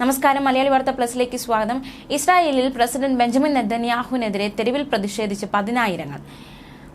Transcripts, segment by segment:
നമസ്കാരം. മലയാളി വാർത്ത പ്ലസിലേക്ക് സ്വാഗതം. ഇസ്രായേലിൽ പ്രസിഡന്റ് ബെഞ്ചമിൻ നെതന്യാഹുവിനെതിരെ തെരുവിൽ പ്രതിഷേധിച്ച് പതിനായിരങ്ങൾ.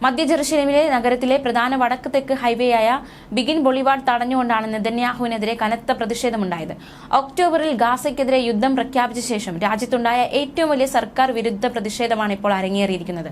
മധ്യ ജെറുസലേമിലെ നഗരത്തിലെ പ്രധാന വടക്ക് തെക്ക് ഹൈവേയായ ബിഗിൻ ബൊളിവാർഡ് തടഞ്ഞുകൊണ്ടാണ് നെതന്യാഹുവിനെതിരെ കനത്ത പ്രതിഷേധമുണ്ടായത്. ഒക്ടോബറിൽ ഗാസയ്ക്കെതിരെ യുദ്ധം പ്രഖ്യാപിച്ച ശേഷം രാജ്യത്തുണ്ടായ ഏറ്റവും വലിയ സർക്കാർ വിരുദ്ധ പ്രതിഷേധമാണ് ഇപ്പോൾ അരങ്ങേറിയിരിക്കുന്നത്.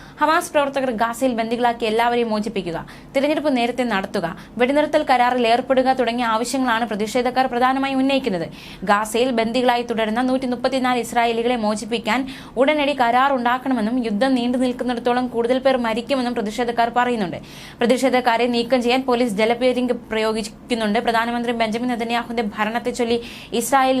ഹമാസ് പ്രവർത്തകർ ഗാസയിൽ ബന്ദികളാക്കി എല്ലാവരെയും മോചിപ്പിക്കുക തിരഞ്ഞെടുപ്പ് നേരത്തെ നടത്തുക വെടിനിർത്തൽ കരാറിൽ ഏർപ്പെടുക തുടങ്ങിയ ആവശ്യങ്ങളാണ് പ്രതിഷേധക്കാർ പ്രധാനമായി ഉന്നയിക്കുന്നത്. ഗാസയിൽ ബന്ദികളായി തുടരുന്ന നൂറ്റി മുപ്പത്തിനാല് ഇസ്രായേലികളെ മോചിപ്പിക്കാൻ ഉടനടി കരാർ ഉണ്ടാക്കണമെന്നും യുദ്ധം നീണ്ടു നിൽക്കുന്നിടത്തോളം കൂടുതൽ പേർ മരിക്കുമെന്നും പ്രതിഷേധക്കാർ പറയുന്നുണ്ട്. പ്രതിഷേധക്കാരെ നീക്കം ചെയ്യാൻ പോലീസ് ജലപേരിംഗ് പ്രയോഗിക്കുന്നുണ്ട്. പ്രധാനമന്ത്രി ബെഞ്ചമിൻ നെതന്യാഹുവിന്റെ ഭരണത്തെ ചൊല്ലി ഇസ്രായേൽ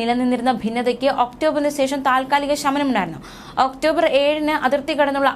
നിലനിന്നിരുന്ന ഭിന്നതയ്ക്ക് ഒക്ടോബറിന് ശേഷം താൽക്കാലിക ശമനമുണ്ടായിരുന്നു. ഒക്ടോബർ ഏഴിന് അതിർത്തി കടന്നുള്ള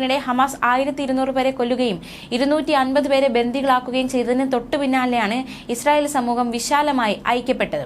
ആക്രമണത്തിനിടെ ഹമാസ് ആയിരത്തി ഇരുന്നൂറ് പേരെ കൊല്ലുകയും ഇരുന്നൂറ്റി അൻപത് പേരെ ബന്ദികളാക്കുകയും ചെയ്തതിന് തൊട്ടു പിന്നാലെയാണ് ഇസ്രായേൽ സമൂഹം വിശാലമായി ഐക്യപ്പെട്ടത്.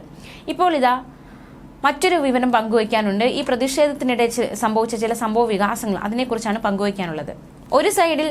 ഇപ്പോൾ ഇതാ മറ്റൊരു വിവരം പങ്കുവയ്ക്കാനുണ്ട്. ഈ പ്രതിഷേധത്തിനിടെ സംഭവിച്ച ചില സംഭവ വികാസങ്ങൾ അതിനെക്കുറിച്ചാണ് പങ്കുവയ്ക്കാനുള്ളത്. ഒരു സൈഡിൽ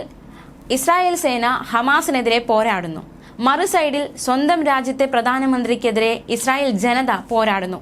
ഇസ്രായേൽ സേന ഹമാസിനെതിരെ പോരാടുന്നു. മറു സൈഡിൽ സ്വന്തം രാജ്യത്തെ പ്രധാനമന്ത്രിക്കെതിരെ ഇസ്രായേൽ ജനത പോരാടുന്നു.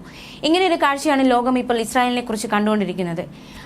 ഇങ്ങനെയൊരു കാഴ്ചയാണ് ലോകം ഇപ്പോൾ ഇസ്രായേലിനെ കുറിച്ച് കണ്ടുകൊണ്ടിരിക്കുന്നത്.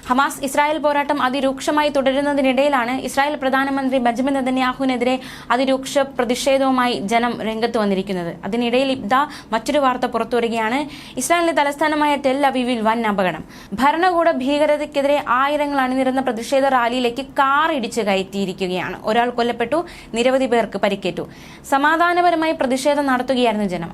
ഹമാസ് ഇസ്രായേൽ പോരാട്ടം അതിരൂക്ഷമായി തുടരുന്നതിനിടയിലാണ് ഇസ്രായേൽ പ്രധാനമന്ത്രി ബെഞ്ചമിൻ നെതന്യാഹുവിനെതിരെ അതിരൂക്ഷ പ്രതിഷേധവുമായി ജനം രംഗത്ത് വന്നിരിക്കുന്നത്. അതിനിടയിൽ ഇബ്ദ മറ്റൊരു വാർത്ത പുറത്തുവരികയാണ്. ഇസ്രായേലിന്റെ തലസ്ഥാനമായ ടെൽ അവീവിൽ വൻ അപകടം. ഭരണകൂട ഭീകരതയ്ക്കെതിരെ ആയിരങ്ങൾ അണിനിരുന്ന പ്രതിഷേധ റാലിയിലേക്ക് കാർ ഇടിച്ച് കയറ്റിയിരിക്കുകയാണ്. ഒരാൾ കൊല്ലപ്പെട്ടു നിരവധി പേർക്ക് പരിക്കേറ്റു. സമാധാനപരമായി പ്രതിഷേധം നടത്തുകയായിരുന്നു ജനം.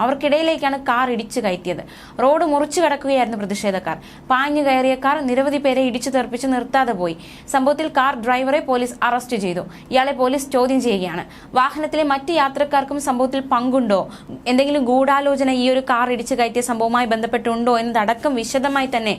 അവർക്കിടയിലേക്കാണ് കാർ ഇടിച്ചു കയറ്റിയത്. റോഡ് മുറിച്ചു കടക്കുകയായിരുന്നു പ്രതിഷേധക്കാർ. പാഞ്ഞു കയറിയ കാർ നിരവധി പേരെ തെറിപ്പിച്ച് നിർത്താതെ പോയി. സംഭവത്തിൽ കാർ ഡ്രൈവറെ പോലീസ് അറസ്റ്റ് ചെയ്തു. ഇയാളെ പോലീസ് ചോദ്യം ചെയ്യുകയാണ്. വാഹനത്തിലെ മറ്റ് യാത്രക്കാർക്കും സംഭവത്തിൽ പങ്കുണ്ടോ? എന്തെങ്കിലും ഗൂഢാലോചന ഈ ഒരു കാർ ഇടിച്ചു കയറ്റിയ സംഭവവുമായി ബന്ധപ്പെട്ടുണ്ടോ എന്നതടക്കം വിശദമായി തന്നെ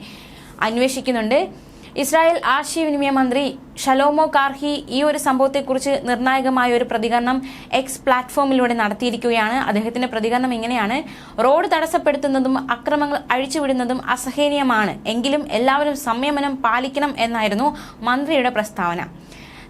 അന്വേഷിക്കുന്നുണ്ട്. ഇസ്രായേൽ ആശയവിനിമയ മന്ത്രി ഷലോമോ കാർഹി ഈ ഒരു സംഭവത്തെക്കുറിച്ച് നിർണായകമായ ഒരു പ്രതികരണം എക്സ് പ്ലാറ്റ്ഫോമിലൂടെ നടത്തിയിരിക്കുകയാണ്. അദ്ദേഹത്തിന്റെ പ്രതികരണം ഇങ്ങനെയാണ്. റോഡ് തടസ്സപ്പെടുത്തുന്നതും അക്രമങ്ങൾ അഴിച്ചുവിടുന്നതും അസഹനീയമാണ്. എങ്കിലും എല്ലാവരും സംയമനം പാലിക്കണം എന്നായിരുന്നു മന്ത്രിയുടെ പ്രസ്താവന.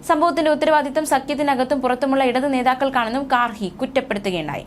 സംഭവത്തിന്റെ ഉത്തരവാദിത്തം സഖ്യത്തിനകത്തും പുറത്തുമുള്ള ഇടത് നേതാക്കൾക്കാണെന്നും കാർഹി കുറ്റപ്പെടുത്തുകയുണ്ടായി.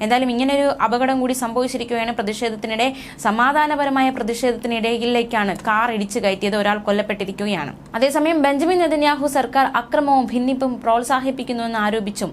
എന്തായാലും ഇങ്ങനൊരു അപകടം കൂടി സംഭവിച്ചിരിക്കുകയാണ് പ്രതിഷേധത്തിനിടെ. സമാധാനപരമായ പ്രതിഷേധത്തിനിടയിലേക്കാണ് കാർ ഇടിച്ചു കയറ്റിയത്. ഒരാൾ കൊല്ലപ്പെട്ടിരിക്കുകയാണ്. അതേസമയം ബെഞ്ചമിൻ നെതന്യാഹു സർക്കാർ അക്രമവും ഭിന്നിപ്പും പ്രോത്സാഹിപ്പിക്കുന്നുവെന്ന് ആരോപിച്ചും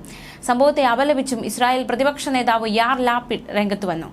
സംഭവത്തെ അപലപിച്ചും ഇസ്രായേൽ പ്രതിപക്ഷ നേതാവ് യാർ ലാപ്പിഡ് രംഗത്ത് വന്നു.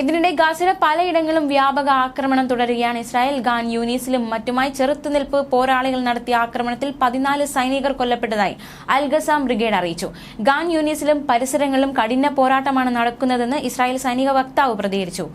ഇതിനിടെ ഗാസയുടെ പലയിടങ്ങളും വ്യാപക ആക്രമണം തുടരുകയാണ്. ഇസ്രായേൽ ഗാൻ യൂനീസിലും മറ്റുമായി ചെറുത്തുനിൽപ്പ് പോരാളികൾ നടത്തിയ ആക്രമണത്തിൽ പതിനാല് സൈനികർ കൊല്ലപ്പെട്ടതായി അൽഗസാം ബ്രിഗേഡ് അറിയിച്ചു. ഗാൻ യൂനീസിലും പരിസരങ്ങളിലും കഠിന പോരാട്ടമാണ് നടക്കുന്നതെന്ന് ഇസ്രായേൽ സൈനിക വക്താവ് പ്രതികരിച്ചു.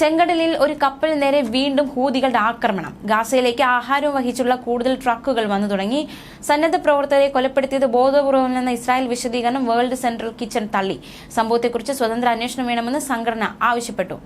ചെങ്കടലിൽ ഒരു കപ്പൽ നേരെ വീണ്ടും ഹൂതികളുടെ ആക്രമണം. ഗാസയിലേക്ക് ആഹാരം വഹിച്ചുള്ള കൂടുതൽ ട്രക്കുകൾ വന്നു തുടങ്ങി. സന്നദ്ധ പ്രവർത്തകരെ കൊലപ്പെടുത്തിയത് ബോധപൂർവമെന്ന ഇസ്രായേൽ വിശദീകരണം വേൾഡ് സെൻട്രൽ കിച്ചൺ തള്ളി. സംഭവത്തെക്കുറിച്ച് സ്വതന്ത്ര അന്വേഷണം വേണമെന്ന് സംഘടന ആവശ്യപ്പെട്ടു.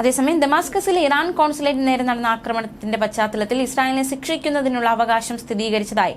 അതേസമയം ദമാസ്കസിലെ ഇറാൻ കോൺസുലേറ്റിന് നേരെ നടന്ന ആക്രമണത്തിന്റെ പശ്ചാത്തലത്തിൽ ഇസ്രായേലിനെ ശിക്ഷിക്കുന്നതിനുള്ള അവകാശം സ്ഥിരീകരിച്ചതായി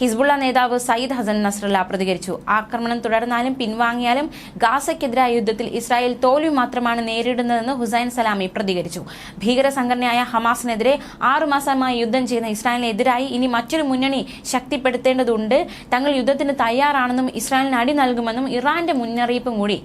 ഹിസ്ബുള്ള നേതാവ് സയ്യിദ് ഹസൻ നസ്രല്ല പ്രതികരിച്ചു. ആക്രമണം തുടർന്നാലും പിൻവാങ്ങിയാലും ഗാസയ്ക്കെതിരായ യുദ്ധത്തിൽ ഇസ്രായേൽ തോൽവി മാത്രമാണ് നേരിടുന്നതെന്ന് ഹുസൈൻ സലാമി പ്രതികരിച്ചു. ഭീകര സംഘടനയായ ഹമാസിനെതിരെ ആറുമാസമായി യുദ്ധം ചെയ്യുന്ന ഇസ്രായേലിനെതിരായി ഇനി മറ്റൊരു മുന്നണി ശക്തിപ്പെടുത്തേണ്ടതുണ്ട്. തങ്ങൾ യുദ്ധത്തിന് തയ്യാറാണെന്നും ഇസ്രായേലിന് അടി നൽകുമെന്നും ഇറാന്റെ മുന്നറിയിപ്പും കൂടി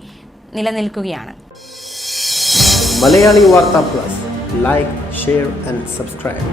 നിലനിൽക്കുകയാണ്. Malayali Vartha plus. Like share and subscribe.